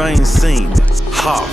ain't seen. Holler.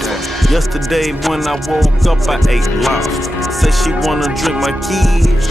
Yesterday when I woke up, I ate lobster. Say she wanna drink my kids.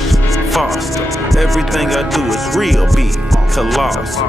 Foster. Everything I do is real big. Colossal.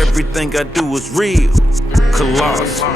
Everything I do is real. Colossal.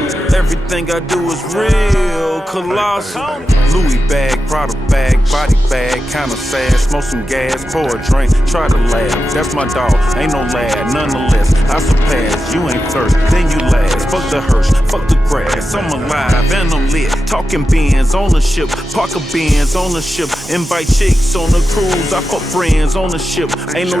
Everything I do is real. Colossal. Louis bag, Prada bag, body bag, kinda sad. Smoke some gas, pour a drink, try to laugh. That's my dog, ain't no lad, nonetheless. I surpass, you ain't first, then you last. Fuck the hearse, fuck the grass. I'm alive and I'm lit. Talking beans on the ship, Parker beans on the ship. Invite chicks on the cruise, I fuck friends on the ship. Ain't no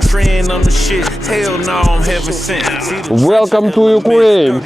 trend on the shit. Hell no, I'm heaven sent. Welcome to Ukraine.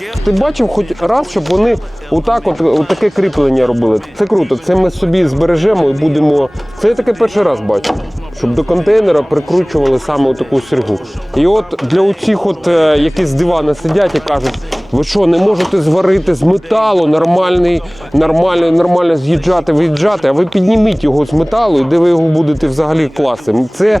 Ти бачив хоч раз, щоб вони отак, от, от таке кріплення робили. Це круто. Це ми собі збережемо будемо. Це я таке перший раз бачу. Щоб до контейнера прикручували саме таку сергу. І от для оцих, от, е, які з дивана сидять і кажуть, ви що, не можете зварити з металу нормальний, нормально, нормально з'їжджати, виїжджати, а ви підніміть його з металу, і де ви його будете взагалі класти. Це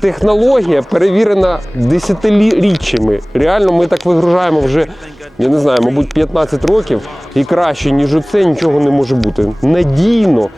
технологія перевірена десятиріччями. Реально, ми так вигружаємо вже, я не знаю, мабуть, 15 років і краще, ніж оце, нічого не може бути. Надійно.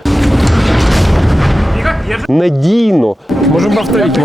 Надійно. Можемо повторити.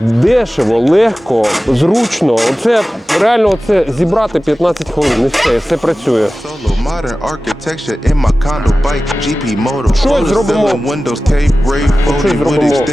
Дешево, легко, зручно. Оце реально оце зібрати 15 хвилин. І все, все працює. Щось зробимо. щось 40 with зробимо.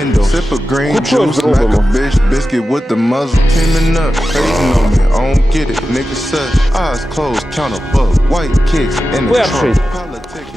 Хоч щось зробимо. a bitch, biscuit with the muzzle. Teaming up, hating on me. I don't get it, nigga sus. Eyes closed, count a buck. White kicks in the Перший.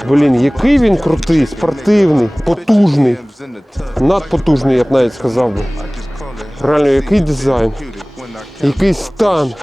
Блін, який він крутий, спортивний, потужний. Надпотужний, я б навіть сказав би. Реально, який дизайн, який стан,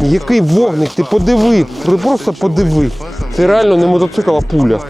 який вогник, ти подиви, ти просто подиви. Це реально не мотоцикл, а пуля.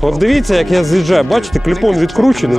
От дивіться, як я з'їжджаю. Бачите, кліпон відкручений.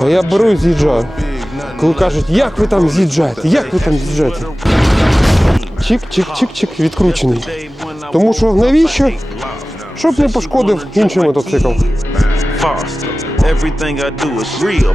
А я беру і з'їжджаю. Коли кажуть, як ви там з'їжджаєте, як ви там з'їжджаєте? Чик-чик-чик-чик, відкручений. Тому що навіщо? Щоб не пошкодив інший мотоцикл. Everything I do is real.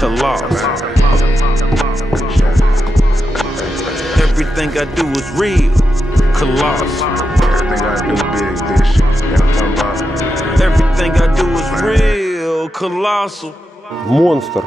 Colossal. Everything I do big, talking about. Everything I do is real. Colossal. Монстр.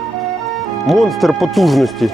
Монстр потужності.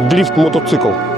Дріфт мотоцикл.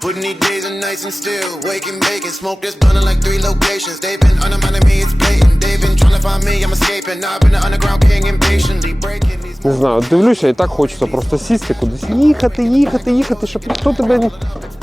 Putting these days and nights and still waking, baking. Smoke this blunt in like three locations. They've been undermining me, it's blatant. They've been trying to find me, I'm escaping. I've been the underground king impatiently breaking these. Не знаю, от дивлюся і так хочеться просто сісти кудись, їхати, їхати, їхати, щоб ніхто тебе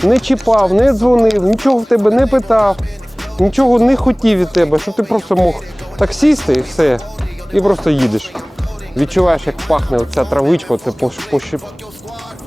не чіпав, не дзвонив, нічого в тебе не питав, нічого не хотів від тебе, щоб ти просто мог так сісти і все, і просто їдеш. Відчуваєш, як пахне оця травичка, це по, по,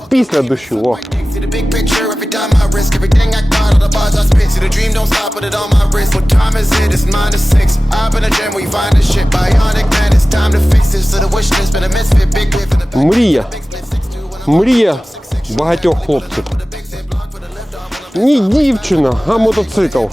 після дощу. О. Every time I risk everything I got. All the bars I spit. See the dream don't stop, put it on my wrist. What time is it? It's nine to six. Up in the gym, we find this shit. Bionic man, it's time to fix this. So the wish list been a misfit. Big whip in the back. Мрія. Мрія багатьох хлопців. Ні дівчина, а мотоцикл.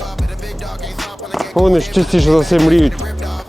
Вони ж частіше за все мріють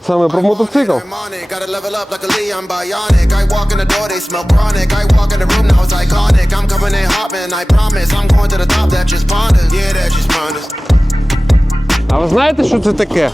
саме про мотоцикл. А ви знаєте, що це таке?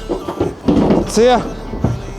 Це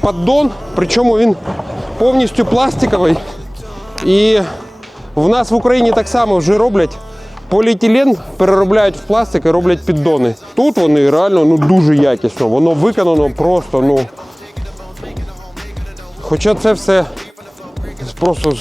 поддон, причому він повністю пластиковий. І в нас в Україні так само вже роблять поліетилен, переробляють в пластик і роблять піддони. Тут вони реально ну, дуже якісно. Воно виконано просто, ну. Хоча це все просто з,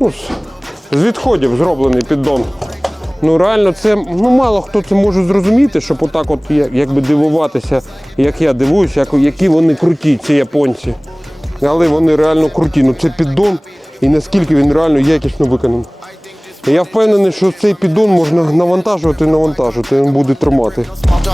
ну, з, відходів зроблений піддон. Ну реально, це ну мало хто це може зрозуміти, щоб отак, от якби дивуватися, як я дивуюся, як, які вони круті, ці японці. Але вони реально круті. Ну це піддон і наскільки він реально якісно виконаний. Я впевнений, що цей піддон можна навантажувати і навантажувати, він буде тримати.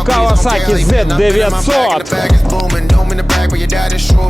Kawasaki Z900.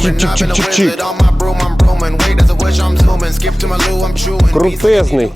Чик-чик-чик-чик-чик. Крутезний.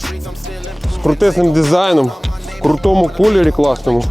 З крутезним дизайном, в крутому кольорі класному.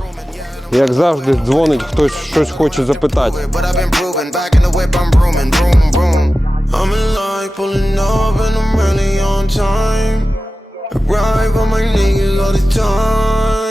Як завжди, дзвонить, хтось щось хоче запитати. But I've been proven back in the whip, I'm brooming, broom, broom. I'm in like pulling up and I'm really on time. Arrive on my niggas all the time.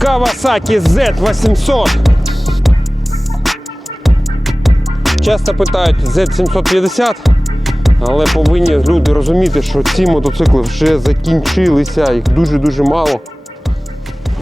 Kawasaki Z800. Часто питають Z750, але повинні люди розуміти, що ці мотоцикли вже закінчилися, їх дуже-дуже мало.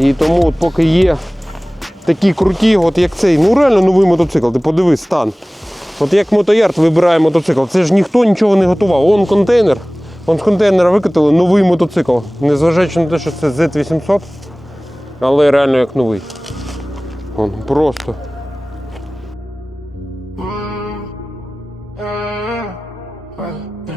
І тому от поки є такі круті, от як цей, ну реально новий мотоцикл, ти подивись стан. От як мотоярд вибирає мотоцикл, це ж ніхто нічого не готував. Он контейнер. Он з контейнера викатили новий мотоцикл. Незважаючи на те, що це Z800, але реально як новий. Он просто.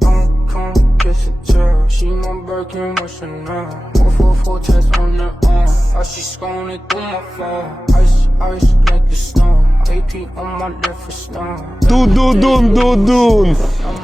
Don't come kiss a girl. She my Birkin with Chanel. 444 test on the arm. How she scrolling through my phone. Ice, ice, like the snow. AP on my left for snow. Ду-ду-дун-ду-дун.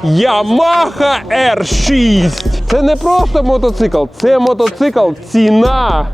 Yamaha R6. Це не просто мотоцикл, це мотоцикл ціна.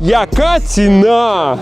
Яка ціна?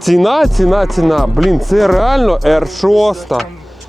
Ціна, ціна, ціна. Блін, це реально R6.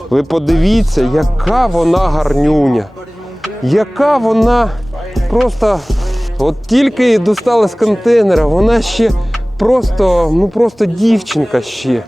Ви подивіться, яка вона гарнюня. Яка вона просто. От тільки її достали з контейнера, вона ще просто, ну просто дівчинка ще.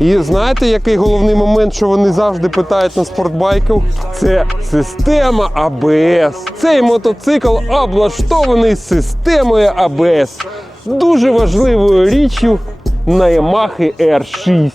І знаєте, який головний момент, що вони завжди питають на спортбайках? Це система АБС. Цей мотоцикл облаштований системою АБС. Дуже важливою річчю на Yamaha R6.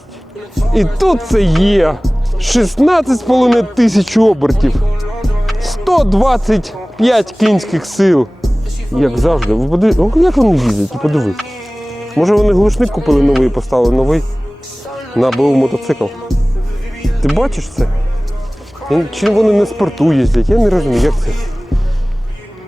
І тут це є 16,5 тисяч обертів, 125 кінських сил. Як завжди, як вони їздять, подивись. Може вони глушник купили новий і поставили новий на БУ мотоцикл. Ти бачиш це? Чи вони на спорту їздять? Я не розумію, як це.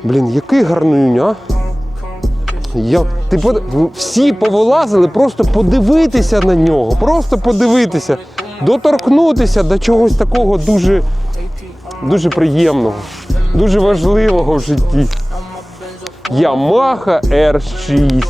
Блін, який гарнюня, а? Я, ти под... Всі повилазили просто подивитися на нього, просто подивитися, доторкнутися до чогось такого дуже, дуже приємного, дуже важливого в житті. Yamaha R6.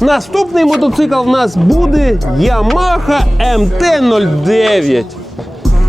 Наступний мотоцикл в нас буде Yamaha MT-09.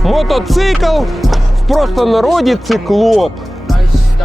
Мотоцикл в простонароді циклоп.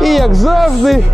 І як завжди,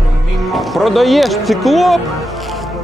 продаєш циклоп,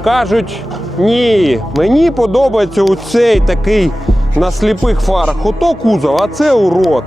кажуть, ні, мені подобається оцей такий на сліпих фарах. Ото кузов, а це урод.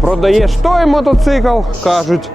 Продаєш той мотоцикл, кажуть,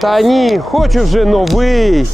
та ні, хочу вже новий,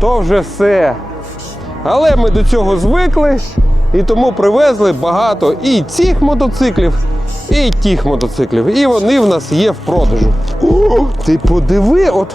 то вже все. Але ми до цього звикли і тому привезли багато і цих мотоциклів, і тих мотоциклів. І вони в нас є в продажу. О, ти подиви, от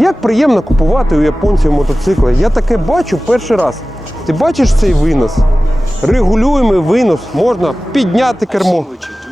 як приємно купувати у японців мотоцикли. Я таке бачу перший раз. Ти бачиш цей винос? Регулюємий винос, можна підняти кермо.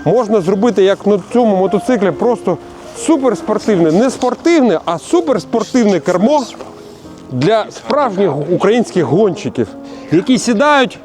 Можна зробити, як на цьому мотоциклі, просто суперспортивне, не спортивне, а суперспортивне кермо для справжніх українських гонщиків, які сідають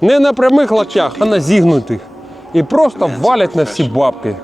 не на прямих локтях, а на зігнутих. І просто валять на всі бабки.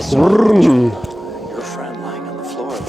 Floor.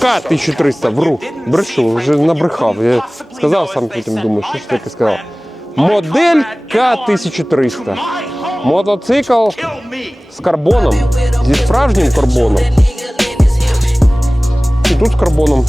К-1300, вру. Брешу, вже набрехав. Я сказав сам потім думаю, що ж таке сказав. Модель К-1300. Мотоцикл з карбоном, зі справжнім карбоном. І тут з карбоном.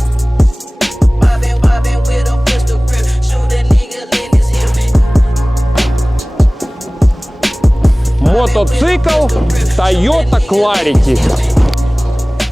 Мотоцикл Toyota Clarity.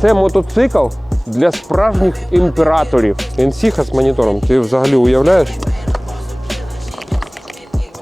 Це мотоцикл для справжніх імператорів. Інсіха з монітором. Ти взагалі уявляєш?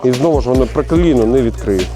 І знову ж воно приклеєно не відкриє.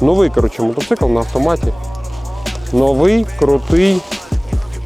Новий, коротше, мотоцикл на автоматі. Новий, крутий,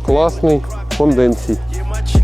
класний конденсій. Yeah, my chick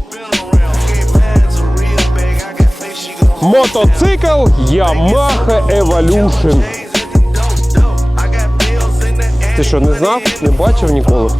Ти що, не знав? Не бачив ніколи?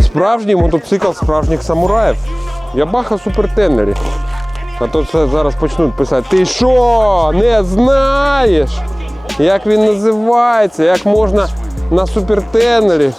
Справжній мотоцикл справжніх самураїв. Yamaha супертенері. А то це зараз почнуть писати. Ти що, не знаєш? Як він називається? Як можна на супертенері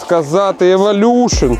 сказати Evolution?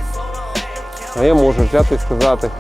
А я можу взяти і сказати.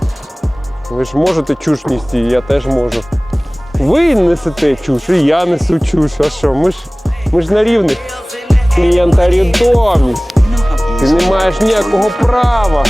Ви ж можете чуш нести, я теж можу. Ви несете чуш, і я несу чуш. А що? Ми ж, ми ж на рівних. Клієнтарідомість. Ти не маєш ніякого права.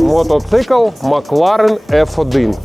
Мотоцикл McLaren F1.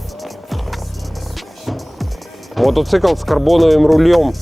Мотоцикл з карбоновим рулем.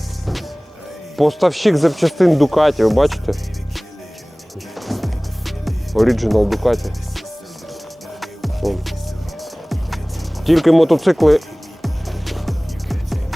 Поставщик запчастин Ducati, ви бачите? Ducati. Вон. Тільки мотоцикли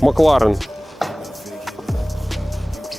Макларен.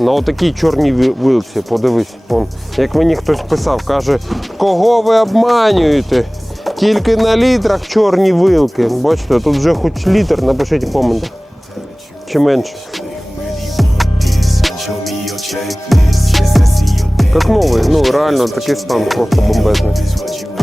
На отакій чорній вилці, подивись. Вон. Як мені хтось писав, каже, кого ви обманюєте? Тільки на літрах чорні вилки. Бачите, тут вже хоч літр, напишіть в коментах. Чи менше. Як новий, ну реально такий стан просто бомбезний.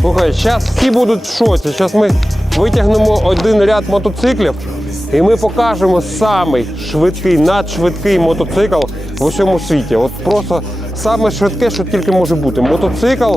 Слухай, зараз всі будуть в шоці. Зараз ми витягнемо один ряд мотоциклів і ми покажемо самий швидкий, надшвидкий мотоцикл в усьому світі. От просто саме швидке, що тільки може бути. Мотоцикл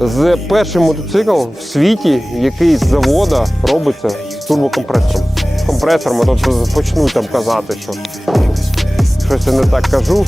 з перший мотоцикл в світі, який з завода робиться з турбокомпресором. Компресором, а тут почнуть там казати, що щось я не так кажу.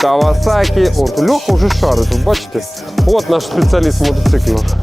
Кавасакі. От Льоха вже шарить, бачите? От наш спеціаліст в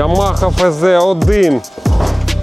Yamaha FZ1.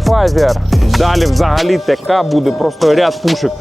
Фазер. Далі взагалі ТК буде просто ряд пушек.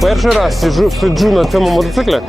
Перший раз сиджу, сиджу на цьому мотоциклі.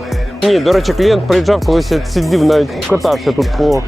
Ні, до речі, клієнт приїжджав, колись я сидів, навіть катався тут по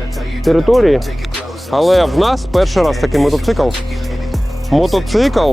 території. Але в нас перший раз такий мотоцикл. Мотоцикл.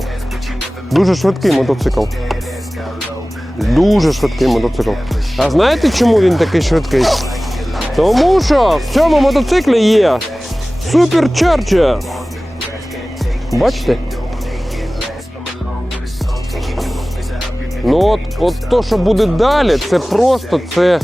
Дуже швидкий мотоцикл. Дуже швидкий мотоцикл. А знаєте, чому він такий швидкий? Тому що в цьому мотоциклі є суперчарджер. Бачите? Ну от, от то, що буде далі, це просто це.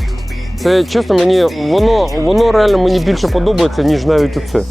Це чесно, мені воно, воно реально мені більше подобається, ніж навіть оце.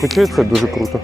Хоча це дуже круто.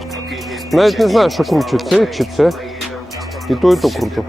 Навіть не знаю, що круче, це чи це. І то, і то круто.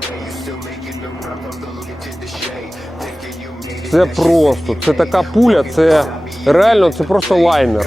Це просто, це така пуля, це реально, це просто лайнер.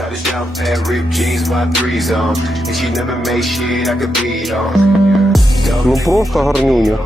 Ну просто гарнюня.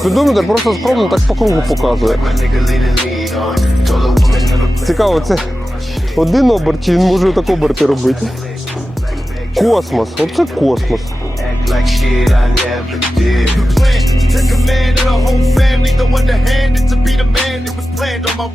Спідометр просто скромно так по кругу показує. Цікаво, це один оберт, чи він може так оберти робити? Космос, оце космос.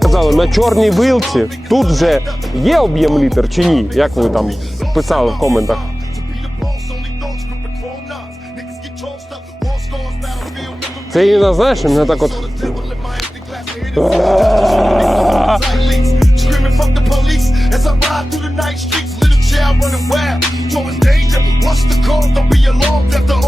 Казали, на чорній вилці тут вже є об'єм літер чи ні? Як ви там писали в коментах?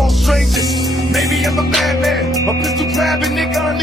Strangers. Maybe I'm a madman, a nigga.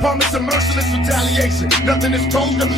Promise a merciless retaliation. Nothing is.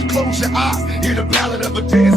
Close your eyes, the of a dead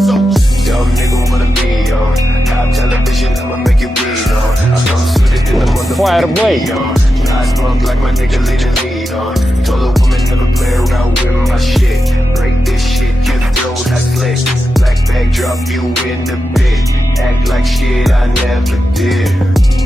television, I'ma make it bleed on. I come suited in the. I smoke like my nigga lead the lead on. Told a woman never play around with my shit. Break this shit, you throw that slick. Black bag drop you in the pit. Act like shit I never did.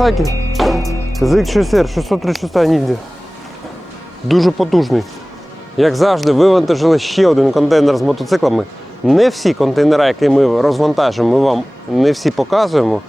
Kawasaki ZX6R 636 нігде. Дуже потужний. Як завжди, вивантажили ще один контейнер з мотоциклами. Не всі контейнери, які ми розвантажимо, ми вам не всі показуємо.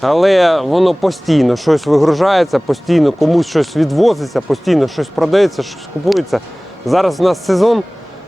Але воно постійно щось вигружається, постійно комусь щось відвозиться, постійно щось продається, щось купується. Зараз у нас сезон.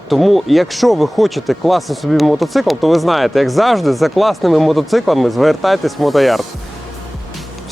Тому, якщо ви хочете класний собі мотоцикл, то ви знаєте, як завжди, за класними мотоциклами звертайтесь в мотоярд.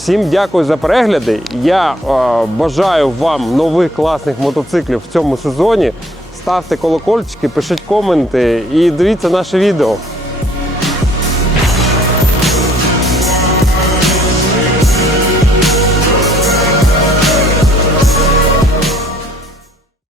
Всім дякую за перегляди. Я е, бажаю вам нових класних мотоциклів в цьому сезоні. Ставте колокольчики, пишіть коменти і дивіться наше відео.